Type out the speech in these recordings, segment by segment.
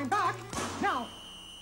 I'm back. Now,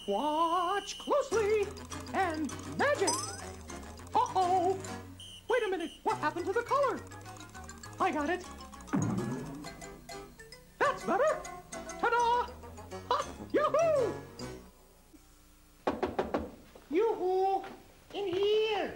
watch closely. And magic. Uh-oh. Wait a minute. What happened to the color? I got it. That's better. Ta-da! Ah, Yahoo! Yoo-hoo! In here!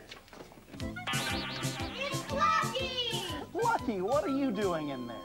It's Lucky! Lucky, what are you doing in there?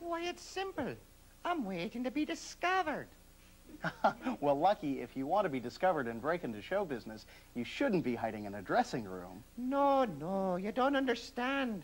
Why, it's simple. I'm waiting to be discovered. well, Lucky, if you want to be discovered and break into show business, you shouldn't be hiding in a dressing room. No, no, you don't understand.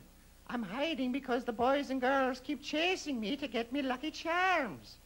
I'm hiding because the boys and girls keep chasing me to get me Lucky Charms.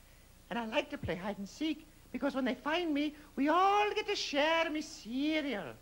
And I like to play hide and seek because when they find me, we all get to share me cereal.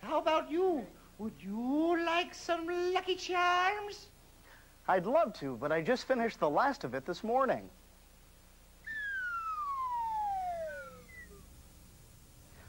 How about you? Would you like some Lucky Charms? I'd love to, but I just finished the last of it this morning.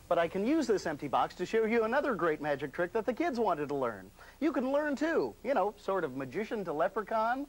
But I can use this empty box to show you another great magic trick that the kids wanted to learn. You can learn too. You know, sort of magician to leprechaun.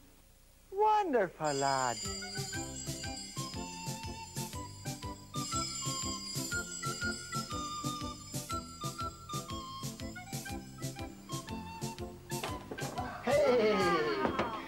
Wonderful, lad. Hey!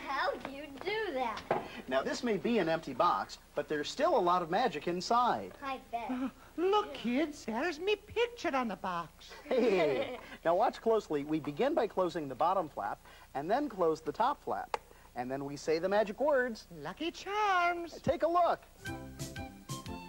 How do you do that? Now, this may be an empty box, but there's still a lot of magic inside. I bet. Look, kids, there's me pictured on the box. Hey! now, watch closely. We begin by closing the bottom flap, and then close the top flap. And then we say the magic words. Lucky Charms. Take a look.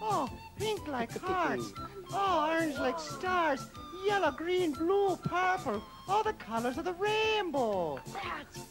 Oh, pink like hearts. Oh, orange like stars. Yellow, green, blue, purple. All the colors of the rainbow. That's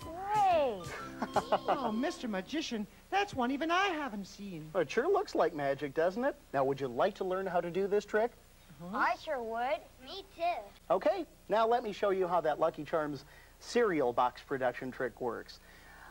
great. Oh, Mr. Magician, that's one even I haven't seen. It sure looks like magic, doesn't it? Now, would you like to learn how to do this trick? Uh-huh. I sure would. Me too. Okay, now let me show you how that Lucky Charms cereal box production trick works.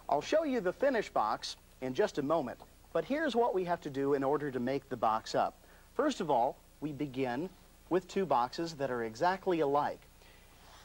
I'll show you the finished box in just a moment, but here's what we have to do in order to make the box up. First of all, we begin with two boxes that are exactly alike.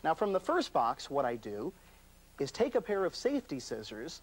Now, from the first box, what I do is take a pair of safety scissors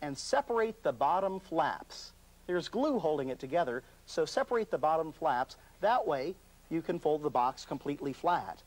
and separate the bottom flaps. There's glue holding it together, so separate the bottom flaps. That way, you can fold the box completely flat.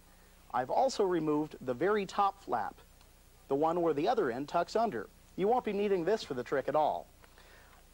I've also removed the very top flap, the one where the other end tucks under. You won't be needing this for the trick at all.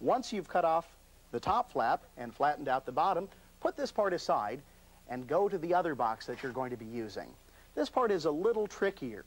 Once you've cut off the top flap and flattened out the bottom, put this part aside and go to the other box that you're going to be using. This part is a little trickier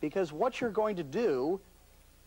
because what you're going to do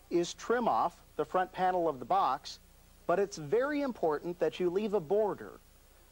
is trim off the front panel of the box, but it's very important that you leave a border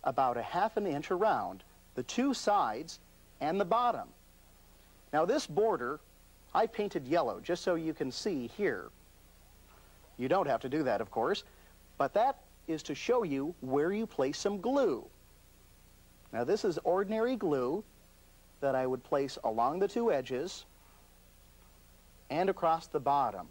about a half an inch around the two sides and the bottom. Now this border, I painted yellow just so you can see here. You don't have to do that, of course, but that is to show you where you place some glue. Now this is ordinary glue that I would place along the two edges and across the bottom.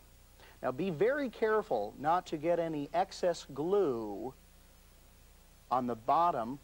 Now be very careful not to get any excess glue on the bottom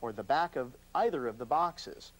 or the back of either of the boxes.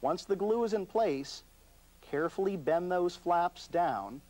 Once the glue is in place, carefully bend those flaps down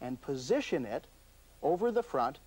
and position it over the front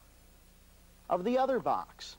of the other box.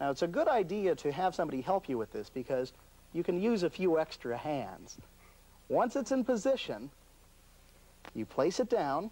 Now, it's a good idea to have somebody help you with this because you can use a few extra hands. Once it's in position, you place it down.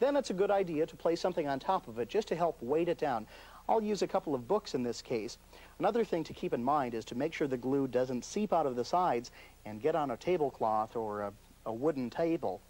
Then it's a good idea to place something on top of it just to help weight it down. I'll use a couple of books in this case. Another thing to keep in mind is to make sure the glue doesn't seep out of the sides and get on a tablecloth or a, a wooden table.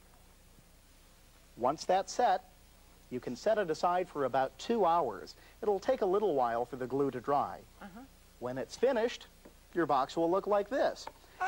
Once that's set, you can set it aside for about two hours. It'll take a little while for the glue to dry. Uh-huh. When it's finished, your box will look like this.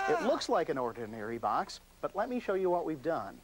It ah. looks like an ordinary box, but let me show you what we've done.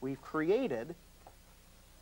We've created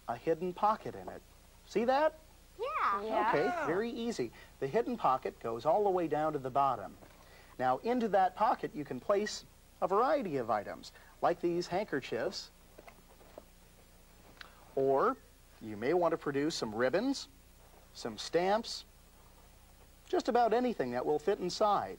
a hidden pocket in it. See that? Yeah. Okay, very easy. The hidden pocket goes all the way down to the bottom. Now, into that pocket, you can place a variety of items, like these handkerchiefs, or you may want to produce some ribbons, some stamps, just about anything that will fit inside.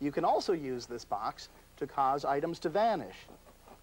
You can also use this box to cause items to vanish.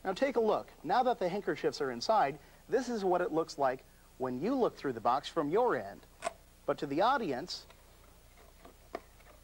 Now take a look. Now that the handkerchiefs are inside, this is what it looks like when you look through the box from your end. But to the audience,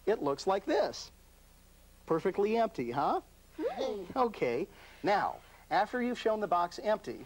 it looks like this. Perfectly empty, huh? Hmm. Okay. Now, after you've shown the box empty,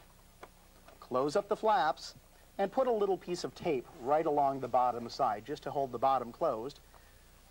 close up the flaps and put a little piece of tape right along the bottom side just to hold the bottom closed.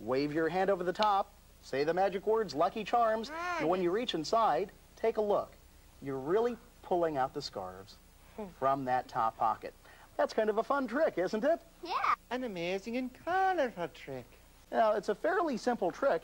Wave your hand over the top, say the magic words, Lucky Charms, and when you reach inside, take a look. You're really pulling out the scarves hmm. from that top pocket. That's kind of a fun trick, isn't it? Yeah. An amazing and colorful trick. Now, it's a fairly simple trick,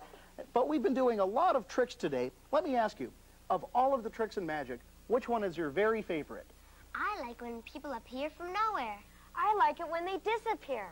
but we've been doing a lot of tricks today. Let me ask you, of all of the tricks in magic, which one is your very favorite? I like when people appear from nowhere. I like it when they disappear.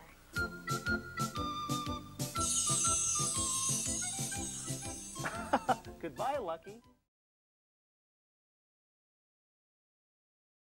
Goodbye, Lucky.